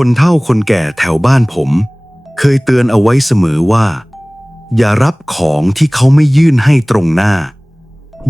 คนเฒ่าคนแก่แถวบ้านผม เคยเตือนเอาไว้เสมอว่า อย่ารับของที่เขาไม่ยื่นให้ตรงหน้า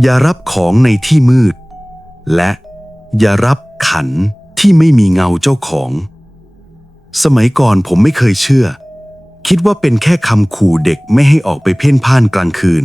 อย่ารับของในที่มืด และอย่ารับขันที่ไม่มีเงาเจ้าของ สมัยก่อนผมไม่เคยเชื่อ คิดว่าเป็นแค่คำขู่เด็กไม่ให้ออกไปเพ่นพ่านกลางคืน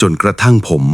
จนกระทั่งผม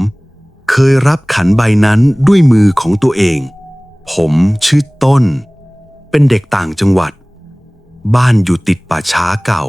เคยรับขันใบนั้นด้วยมือของตัวเอง ผมชื่อต้น เป็นเด็กต่างจังหวัด บ้านอยู่ติดป่าช้าเก่า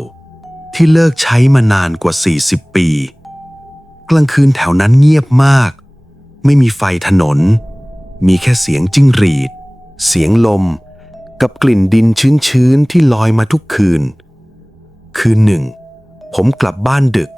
ที่เลิกใช้มานานกว่า 40 ปี กลางคืนแถวนั้นเงียบมาก ไม่มีไฟถนน มีแค่เสียงจิ้งหรีด เสียงลม กับกลิ่นดินชื้นๆที่ลอยมาทุกคืน คืนหนึ่ง ผมกลับบ้านดึก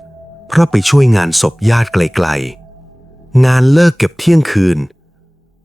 เพราะไปช่วยงานศพญาติไกลๆงานเลิกเก็บเที่ยงคืน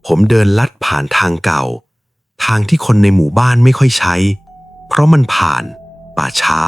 ผมเดินลัดผ่านทางเก่า ทางที่คนในหมู่บ้านไม่ค่อยใช้ เพราะมันผ่านป่าช้า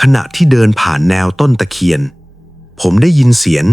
ขณะที่เดินผ่านแนวต้นตะเคียน ผมได้ยินเสียง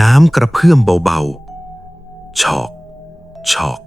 น้ำกระเพื่อมเบาๆชอกชอก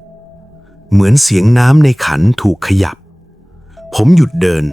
เหมือนเสียงน้ำในขันถูกขยับ ผมหยุดเดิน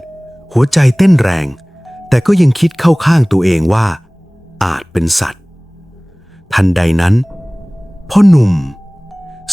หัวใจเต้นแรง แต่ก็ยังคิดเข้าข้างตัวเองว่า อาจเป็นสัตว์ ทันใดนั้นพ่อหนุ่ม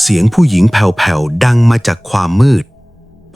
เสียงผู้หญิงแผ่วๆดังมาจากความมืด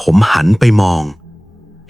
ผมหันไปมอง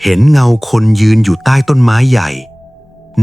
เห็นเงาคนยืนอยู่ใต้ต้นไม้ใหญ่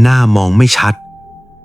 หน้ามองไม่ชัด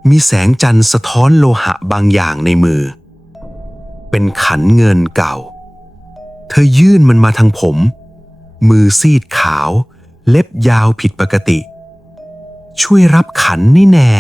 มีแสงจันทร์สะท้อนโลหะบางอย่างในมือ เป็นขันเงินเก่า เธอยื่นมันมาทางผม มือซีดขาว เล็บยาวผิดปกติ ช่วยรับขันนี่แน่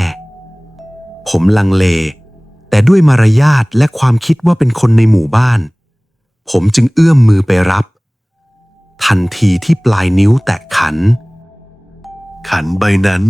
ผมลังเล แต่ด้วยมารยาทและความคิดว่าเป็นคนในหมู่บ้าน ผมจึงเอื้อมมือไปรับ ทันทีที่ปลายนิ้วแตะขัน ขันใบนั้น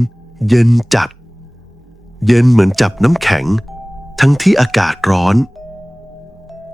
เย็นจัด เย็นเหมือนจับน้ำแข็ง ทั้งที่อากาศร้อน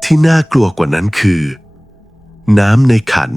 ที่น่ากลัวกว่านั้นคือ น้ำในขัน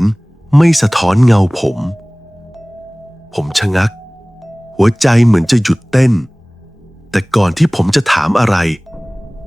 ไม่สะท้อนเงาผม ผมชะงัก หัวใจเหมือนจะหยุดเต้น แต่ก่อนที่ผมจะถามอะไร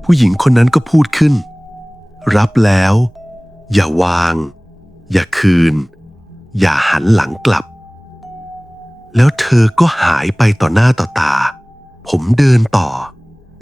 ผู้หญิงคนนั้นก็พูดขึ้น รับแล้ว อย่าวาง อย่าคืน อย่าหันหลังกลับ แล้วเธอก็หายไปต่อหน้าต่อตา ผมเดินต่อ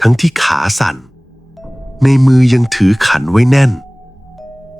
ทั้งที่ขาสั่น ในมือยังถือขันไว้แน่น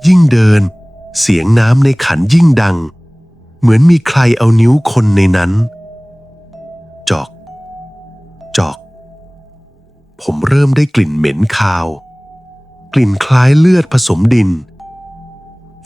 ยิ่งเดิน เสียงน้ำในขันยิ่งดัง เหมือนมีใครเอานิ้วคนในนั้น ผมเริ่มได้กลิ่นเหม็นคาว กลิ่นคล้ายเลือดผสมดิน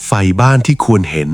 ไฟบ้านที่ควรเห็น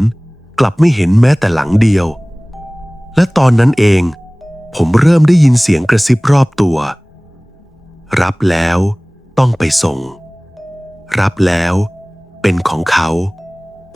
กลับไม่เห็นแม้แต่หลังเดียว และตอนนั้นเอง ผมเริ่มได้ยินเสียงกระซิบรอบตัว รับแล้วต้องไปส่ง รับแล้วเป็นของเขา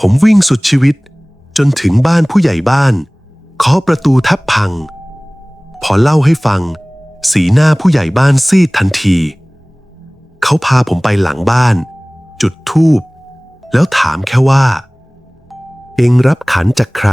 ผมวิ่งสุดชีวิตจนถึงบ้านผู้ใหญ่บ้านเคาะประตูแทับพัง พอเล่าให้ฟัง สีหน้าผู้ใหญ่บ้านซีดทันที เขาพาผมไปหลังบ้าน จุดธูปแล้วถามแค่ว่า เองรับขันจากใคร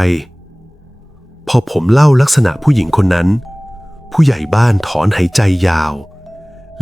พอผมเล่าลักษณะผู้หญิงคนนั้น ผู้ใหญ่บ้านถอนหายใจยาว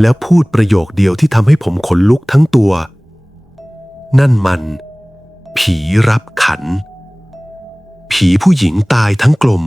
แล้วพูดประโยคเดียวที่ทำให้ผมขนลุกทั้งตัว นั่นมัน ผีรับขัน ผีผู้หญิงตายทั้งกลม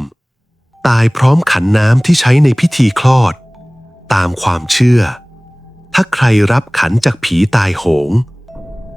ตายพร้อมขันน้ำที่ใช้ในพิธีคลอด ตามความเชื่อ ถ้าใครรับขันจากผีตายโหง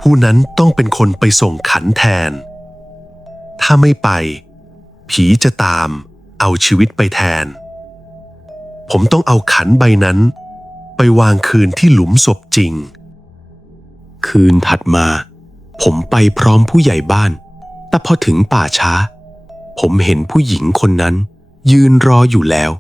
ผู้นั้นต้องเป็นคนไปส่งขันแทน ถ้าไม่ไป ผีจะตามเอาชีวิตไปแทน ผมต้องเอาขันใบนั้น ไปวางคืนที่หลุมศพจริง คืนถัดมา ผมไปพร้อมผู้ใหญ่บ้าน แต่พอถึงป่าช้า ผมเห็นผู้หญิงคนนั้น ยืนรออยู่แล้ว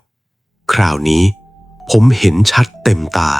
คราวนี้ ผมเห็นชัดเต็มตา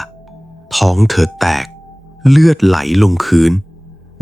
ท้องเธอแตก เลือดไหลลงคืน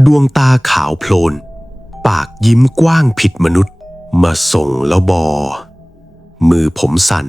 ดวงตาขาวโพลน ปากยิ้มกว้างผิดมนุษย์ มาส่งแล้วบอ มือผมสั่น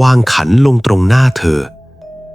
วางขันลงตรงหน้าเธอ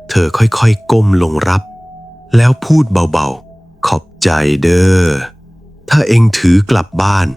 เธอค่อยๆก้มลงรับ แล้วพูดเบาๆ ขอบใจเด้อ ถ้าเองถือกลับบ้าน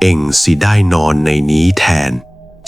เองสิได้นอนในนี้แทน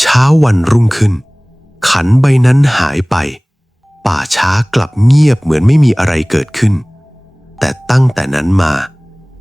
เช้าวันรุ่งขึ้น ขันใบนั้นหายไป ป่าช้ากลับเงียบเหมือนไม่มีอะไรเกิดขึ้น แต่ตั้งแต่นั้นมา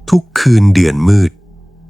ทุกคืนเดือนมืด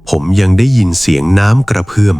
ผมยังได้ยินเสียงน้ำกระเพื่อม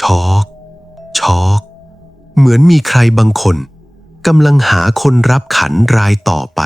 ชอกชอกเหมือนมีใครบางคนกำลังหาคนรับขันรายต่อไป